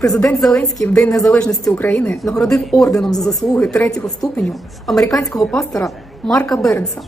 Президент Зеленський в День Незалежності України нагородив орденом за заслуги третього ступеню американського пастора Марка Бернса.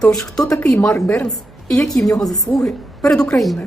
Тож хто такий Марк Бернс і які в нього заслуги перед Україною?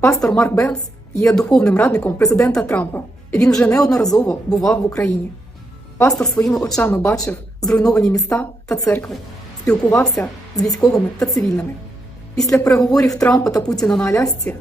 Пастор Марк Бернс є духовним радником президента Трампа. Він вже неодноразово бував в Україні. Пастор своїми очами бачив зруйновані міста та церкви, спілкувався з військовими та цивільними. Після переговорів Трампа та Путіна на Алясці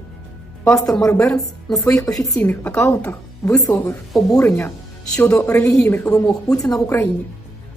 пастор Марк Бернс на своїх офіційних акаунтах висловив обурення щодо релігійних вимог Путіна в Україні,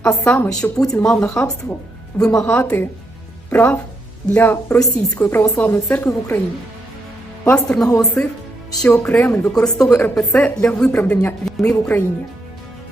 а саме, що Путін мав нахабство вимагати прав для російської православної церкви в Україні. Пастор наголосив, що Кремль використовує РПЦ для виправдання війни в Україні,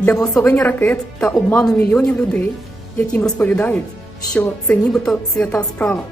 для благословення ракет та обману мільйонів людей, яким розповідають, що це нібито свята справа.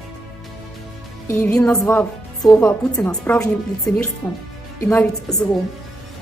І він назвав слова Путіна справжнім ліцемірством і навіть злом,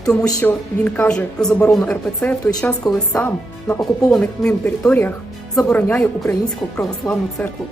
тому що він каже про заборону РПЦ в той час, коли сам на окупованих ним територіях забороняє українську православну церкву.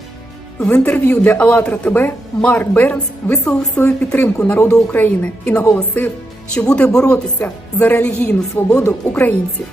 В інтерв'ю для АЛЛАТРА ТБ Марк Бернс висловив свою підтримку народу України і наголосив, що буде боротися за релігійну свободу українців.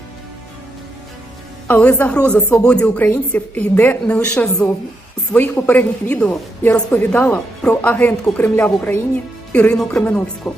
Але загроза свободі українців йде не лише ззовні. Своїх попередніх відео я розповідала про агентку Кремля в Україні Ірину Кременовську,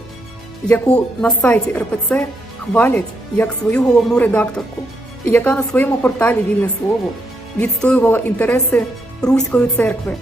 яку на сайті РПЦ хвалять як свою головну редакторку, і яка на своєму порталі Вільне Слово відстоювала інтереси Руської церкви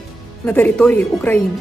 на території України,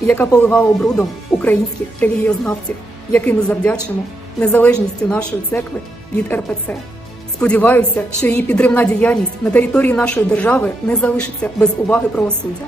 і яка поливала брудом українських релігієзнавців, яким ми завдячимо незалежністю нашої церкви від РПЦ. Сподіваюся, що її підривна діяльність на території нашої держави не залишиться без уваги правосуддя,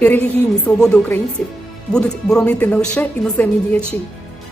і релігійні свободи українців будуть боронити не лише іноземні діячі,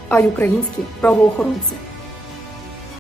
а й українські правоохоронці.